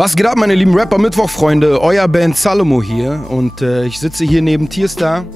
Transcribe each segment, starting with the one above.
Was geht ab, meine lieben Rapper-Mittwoch-Freunde? Euer Band Salomo hier und äh, ich sitze hier neben Tierstar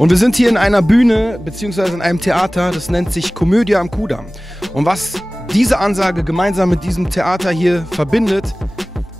und wir sind hier in einer Bühne beziehungsweise in einem Theater, das nennt sich Komödie am Kudamm. Und was diese Ansage gemeinsam mit diesem Theater hier verbindet,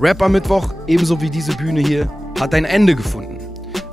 Rapper-Mittwoch ebenso wie diese Bühne hier, hat ein Ende gefunden.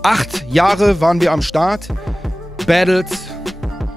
Acht Jahre waren wir am Start, Battles,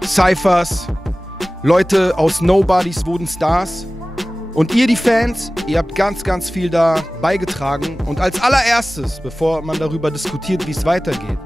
Cyphers, Leute aus Nobodies wurden Stars und ihr, die Fans, ihr habt ganz, ganz viel da beigetragen. Und als allererstes, bevor man darüber diskutiert, wie es weitergeht,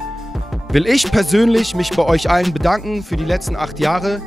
will ich persönlich mich bei euch allen bedanken für die letzten acht Jahre.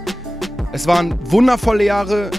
Es waren wundervolle Jahre,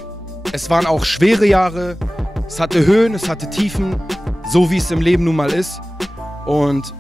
es waren auch schwere Jahre. Es hatte Höhen, es hatte Tiefen, so wie es im Leben nun mal ist. Und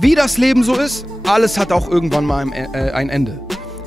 wie das Leben so ist, alles hat auch irgendwann mal äh, ein Ende.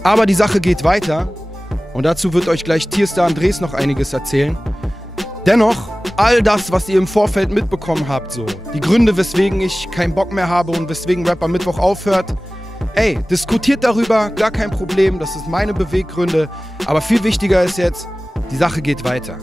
Aber die Sache geht weiter. Und dazu wird euch gleich Tierstar Andres noch einiges erzählen. Dennoch, all das, was ihr im Vorfeld mitbekommen habt, so, die Gründe, weswegen ich keinen Bock mehr habe und weswegen Rapper Mittwoch aufhört, ey, diskutiert darüber, gar kein Problem, das ist meine Beweggründe. Aber viel wichtiger ist jetzt, die Sache geht weiter.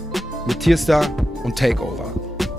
Mit Tierstar und Takeover.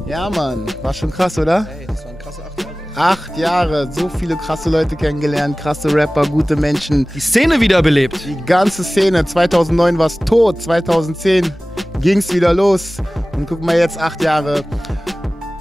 Ja, Mann, war schon krass, oder? Ey, das waren krasse acht Jahre. Acht Jahre, so viele krasse Leute kennengelernt, krasse Rapper, gute Menschen. Die Szene wiederbelebt. Die ganze Szene. 2009 war es tot, 2010 ging es wieder los. Und guck mal jetzt, acht Jahre.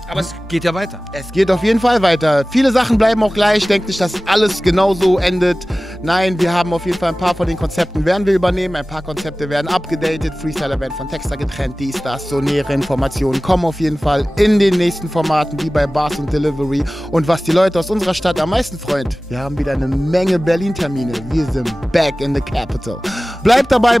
Aber es geht ja weiter. Es geht auf jeden Fall weiter. Viele Sachen bleiben auch gleich. Ich denke nicht, dass alles genauso endet. Nein, wir haben auf jeden Fall ein paar von den Konzepten werden wir übernehmen. Ein paar Konzepte werden abgedatet. Freestyler werden von Texter getrennt. Dies, das, so nähere Informationen kommen auf jeden Fall in den nächsten Formaten, wie bei Bars und Delivery. Und was die Leute aus unserer Stadt am meisten freut, wir haben wieder eine Menge Berlin-Termine. Wir sind back in the capital. Bleibt dabei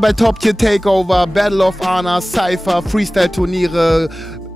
bei Top Tier Takeover, Battle of Honor, Cypher, Freestyle-Turniere,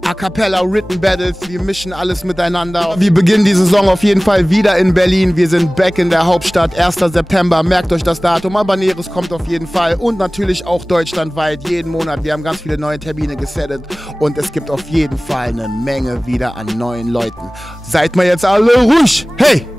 A Cappella, Written Battles, wir mischen alles miteinander. Wir beginnen die Saison auf jeden Fall wieder in Berlin. Wir sind back in der Hauptstadt, 1. September. Merkt euch das Datum, aber Näheres kommt auf jeden Fall. Und natürlich auch deutschlandweit, jeden Monat. Wir haben ganz viele neue Termine gesettet und es gibt auf jeden Fall eine Menge wieder an neuen Leuten. Seid mal jetzt alle ruhig. Hey!